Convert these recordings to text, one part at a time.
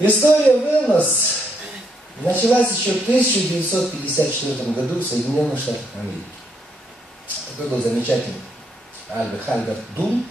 История wellness началась еще в 1954 году в Соединенных Штатах Америки. Такой был замечательный Альберт Хальберт Дун,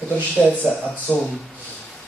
который считается отцом.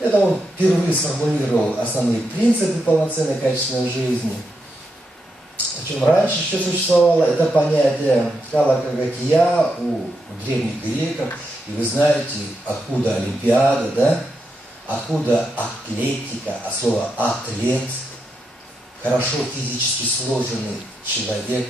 Это он впервые сформулировал основные принципы полноценной качественной жизни. Причем раньше еще существовало это понятие калакагатия у древних греков. И вы знаете, откуда Олимпиада, да? Откуда атлетика, а слово атлет, хорошо физически сложенный человек,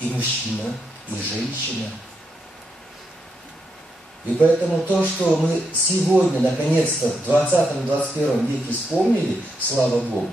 и мужчина, и женщина – и поэтому то, что мы сегодня, наконец-то, в 20-21 веке вспомнили, слава Богу,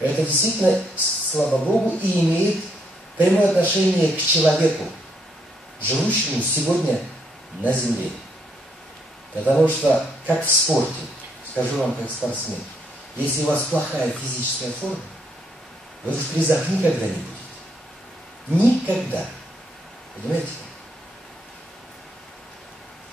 это действительно, слава Богу, и имеет прямое отношение к человеку, живущему сегодня на земле. Потому что, как в спорте, скажу вам как спортсмен, если у вас плохая физическая форма, вы в призах никогда не будете. Никогда. Понимаете?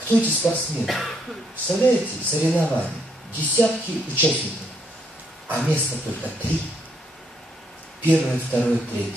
Кто эти спортсмены? Представляете, соревнования, десятки участников, а место только три. Первое, второе, третье.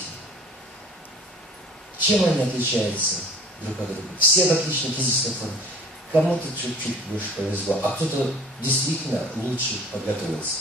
Чем они отличаются друг от друга? Все в отличной физической форме. Кому-то чуть-чуть больше повезло, а кто-то действительно лучше подготовился.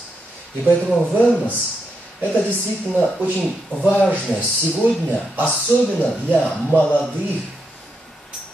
И поэтому wellness – это действительно очень важно сегодня, особенно для молодых,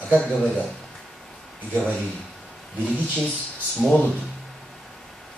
а как говорят, и говорили, береги честь с молоду.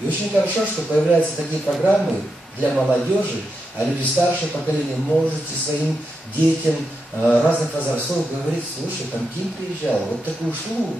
И очень хорошо, что появляются такие программы для молодежи, а люди старшего поколения можете своим детям э, разных возрастов говорить, слушай, там Ким приезжал, вот такую шоу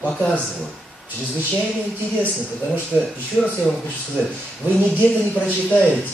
показывал. Чрезвычайно интересно, потому что, еще раз я вам хочу сказать, вы нигде это не прочитаете,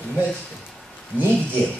понимаете? Нигде.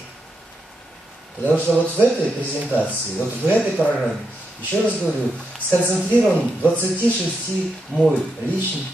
Потому что вот в этой презентации, вот в этой программе еще раз говорю, сконцентрирован 26 мой личный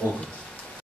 опыт.